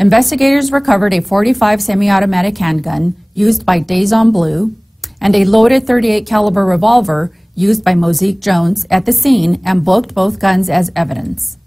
Investigators recovered a 45 semi-automatic handgun used by Dazon Blue and a loaded 38 caliber revolver used by Mosique Jones at the scene and booked both guns as evidence.